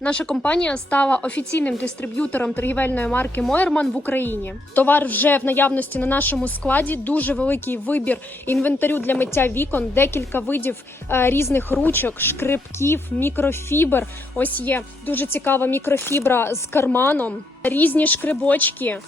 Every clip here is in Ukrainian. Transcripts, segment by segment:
Наша компанія стала офіційним дистриб'ютором торгівельної марки Мойерман в Україні. Товар вже в наявності на нашому складі. Дуже великий вибір інвентарю для миття вікон, декілька видів е, різних ручок, шкребків, мікрофібр. Ось є дуже цікава мікрофібра з карманом, різні шкребочки,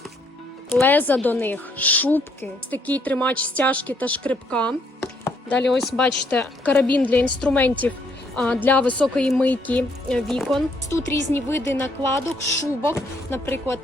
леза до них, шубки, такий тримач стяжки та шкребка. Далі, ось бачите, карабін для інструментів для високої мийки е, вікон. Тут різні види накладок, шубок. Наприклад,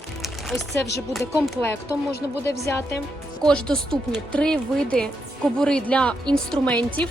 ось це вже буде комплектом, можна буде взяти. Також доступні три види кобури для інструментів.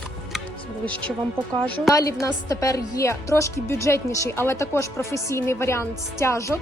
Ближче вам покажу. Далі в нас тепер є трошки бюджетніший, але також професійний варіант стяжок.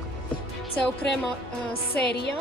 Це окрема е, серія.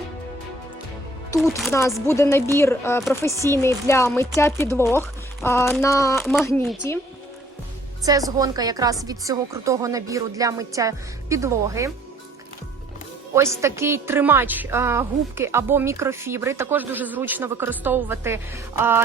Тут в нас буде набір е, професійний для миття підлог на магніті. Це згонка якраз від цього крутого набіру для миття підлоги. Ось такий тримач е, губки або мікрофібри. Також дуже зручно використовувати е,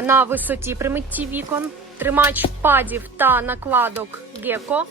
на висоті при митті вікон. Тримач падів та накладок геко.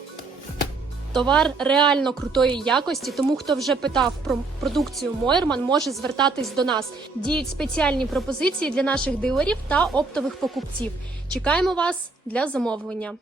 Товар реально крутої якості, тому хто вже питав про продукцію Мойерман, може звертатись до нас. Діють спеціальні пропозиції для наших дилерів та оптових покупців. Чекаємо вас для замовлення.